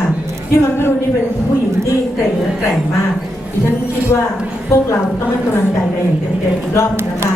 ค่ะพี่วันพิรุณนี่เป็นผู้หญิงที่เก่งและแกร่งมากดิฉันคิดว่าพวกเราต้องให้กำลังใจกันอย่างเต็มๆอีกรอบหนึ่งนะคะ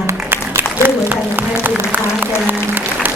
ด้วยหัวใจของแท้จริงนะคะแก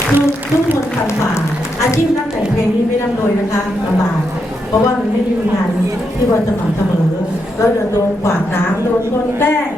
คือทุกคนทำฝ่าอาชีพนักแต่งเพลงนี่ไม่ร่ำรวยนะคะลำบากเพราะว่ามันไม่ได้มีงานที่ว่าสม่ำเสมอแล้วจะโดนขวากน้ำโดนคนแกล้ง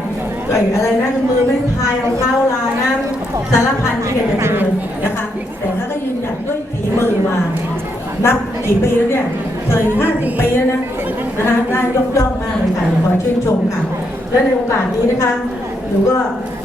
ไอ้อะไรนะมือไม่พายเอาเท้าลาน้ำสารพันที่แกจะเจอนะคะ แต่ถ้าก็ยืนหยัดด้วยฝีมือมา นับกี่ปีแล้วเนี่ย เคยห้าสิบปีแล้วนะนะคะน่ายกย่องมากเลยค่ะขอชื่นชมค่ะ และในโอกาสนี้นะคะหนูก็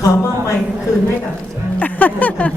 ขอมอบไมค์คืนให้กับท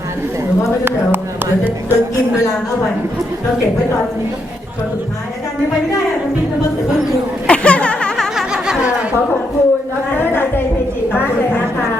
างหนูว่าไม่รู้เดี๋ยวเดี๋ยวจะจะกินเวลาเข้าไปเราเก็บไว้ตอนตอนสุดท้ายอาจารย์ยังไปไม่ได้อะน้ำพริกน้ำมันเสร็จเพิ่งกินค่ะขอขอบคุณดรดาใจไทยจิตมากเลยนะคะ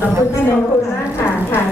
ขอบคุณท่านขนาอยบกคุณค่ะมากค่ะค่ะ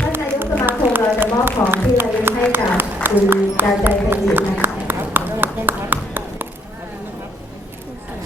ท่านนายกสมาคมเราจะมอบของที่ระลึกให้กับ คุณดาใจไทยจิตนะคะ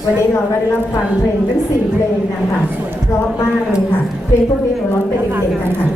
วันนี้เราก็ได้รับฟังเพลงทั้งสี่เพลงนะคะเพราะมากเลยค่ะ เพลงพวกนี้หนูร้องเป็นเด็กๆกันค่ะ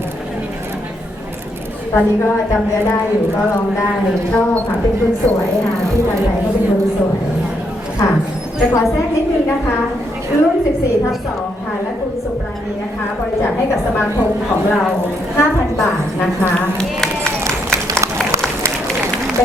ตอนนี้ก็จำเนื้อได้อยู่ก็ร้องได้ก็ค่ะเป็นคนสวยค่ะที่ดาใจก็เป็นคนสวยค่ะจะขอแทรกนิดนึงนะคะรุ่น 14ทับ2ค่ะ และคุณสุปราณีนะคะ บริจาคให้กับสมาคมของเรา 5,000 บาทนะคะ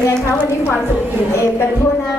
ไงคะวันนี้ความสุขอิ่มเอมกันทั่วหน้า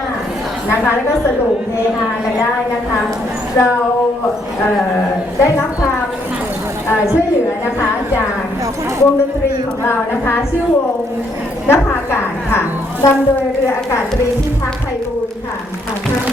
นะคะ แล้วก็สนุกเฮฮากันได้นะคะ เราเอ่อได้รับความเอ่อช่วยเหลือนะคะจากวงดนตรีของเรานะคะ ชื่อวงนภาอากาศค่ะนำโดยเรืออากาศตรีพิทักษ์ไพบูลย์ค่ะค่ะท่าน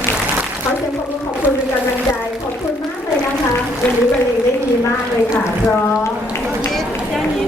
ขอเสียงปรบมือขอบคุณเป็นกำลังใจขอบคุณมากเลยนะคะวันนี้บรรเลงได้ดีมากเลยค่ะเพราะ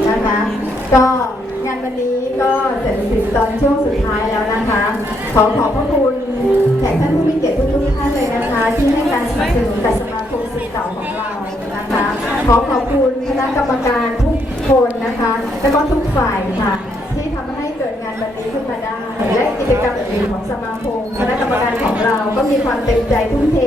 นะคะก็งาน วันนี้ก็เสร็จสิ้นตอนช่วงสุดท้ายแล้วนะคะ ขอขอบพระคุณแขกท่านผู้มีเกียรติทุกท่านเลยนะคะ ที่ให้การสนับสนุนกับสมาคมสื่อเก่าของเรานะคะ ขอขอบคุณคณะกรรมการทุกคนนะคะ และก็ทุกฝ่ายค่ะ ที่ทำให้เกิดงานวันนี้ขึ้นมาได้และกิจกรรมอื่นๆของสมาคมคณะกรรมการของเราก็มีความเต็มใจทุ่มเท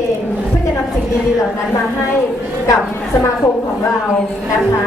เพื่อจะนำสิ่งดีๆเหล่านั้นมาให้กับสมาคมของเรานะคะ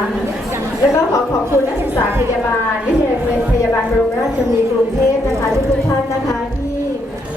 แล้วก็ขอขอบคุณนักศึกษาพยาบาลวิทยาลัยพยาบาลโรงราชธานีกรุงเทพนะคะทุกท่านนะคะที่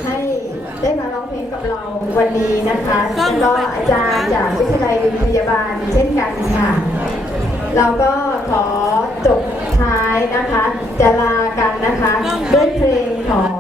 ให้ได้มาร้องเพลงกับเราวันนี้นะคะแล้วก็อาจารย์จากวิทยาลัยพยาบาลเช่นกันค่ะ เราก็ขอจบายนะคะ จะลากันนะคะ ด้วยเพลงของ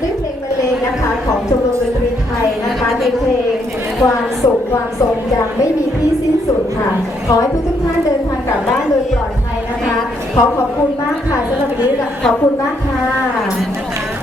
ด้วยเพลงบรรเลงนะคะ ของชมรมดนตรีไทยนะคะในเพลงความสุขความทรงจำไม่มีที่สิ้นสุดค่ะ ขอให้ทุกทุกท่านเดินทางกลับบ้านโดยปลอดภัยนะคะ ขอขอบคุณมากค่ะสำหรับนี้ขอบคุณมากค่ะ